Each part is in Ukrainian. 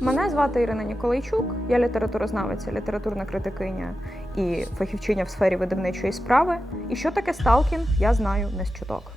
Мене звати Ірина Ніколайчук, я літературознавиця, літературна критикиня і фахівчиня в сфері видавничої справи. І що таке сталкінг, я знаю не з чуток.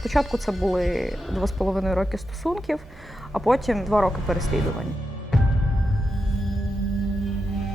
Спочатку це були два з половиною роки стосунків, а потім два роки переслідувань.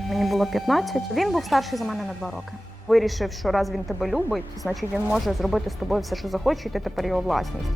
Мені було 15. Він був старший за мене на два роки. Вирішив, що раз він тебе любить, значить він може зробити з тобою все, що захоче, і ти тепер його власність.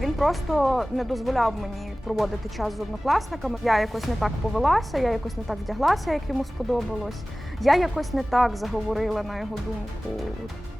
Він просто не дозволяв мені проводити час з однокласниками. Я якось не так повелася, я якось не так вдяглася, як йому сподобалось. Я якось не так заговорила на його думку.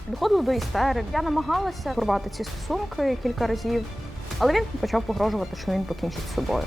Доходило до істерик. Я намагалася порвати ці стосунки кілька разів, але він почав погрожувати, що він покінчить з собою.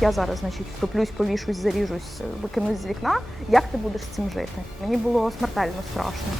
Я зараз, значить, втоплюсь, повішусь, заріжусь, викинусь з вікна. Як ти будеш з цим жити? Мені було смертельно страшно.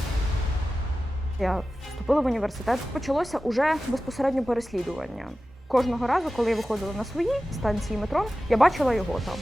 Я вступила в університет. Почалося уже безпосередньо переслідування. Кожного разу, коли я виходила на свої станції метро, я бачила його там.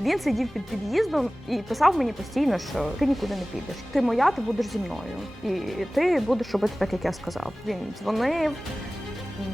Він сидів під під'їздом і писав мені постійно, що ти нікуди не підеш. Ти моя, ти будеш зі мною. І ти будеш робити так, як я сказав. Він дзвонив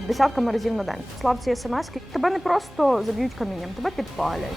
десятками разів на день. Слав ці смски. Тебе не просто заб'ють камінням, тебе підпалять.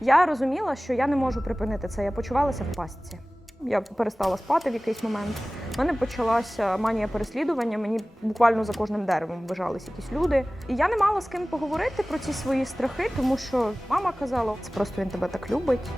Я розуміла, що я не можу припинити це. Я почувалася в пастці. Я перестала спати в якийсь момент. У мене почалася манія переслідування. Мені буквально за кожним деревом вважались якісь люди. І я не мала з ким поговорити про ці свої страхи, тому що мама казала, це просто він тебе так любить.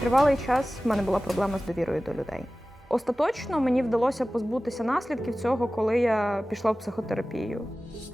Тривалий час в мене була проблема з довірою до людей. Остаточно мені вдалося позбутися наслідків цього, коли я пішла в психотерапію.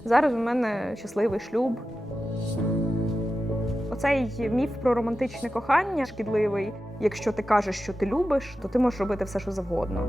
Зараз у мене щасливий шлюб. Оцей міф про романтичне кохання шкідливий. Якщо ти кажеш, що ти любиш, то ти можеш робити все, що завгодно.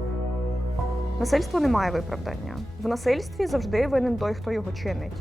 Насильство не має виправдання. В насильстві завжди винен той, хто його чинить.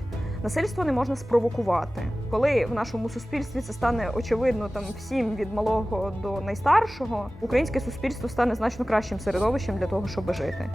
Насильство не можна спровокувати. Коли в нашому суспільстві це стане очевидно там всім від малого до найстаршого, українське суспільство стане значно кращим середовищем для того, щоб жити.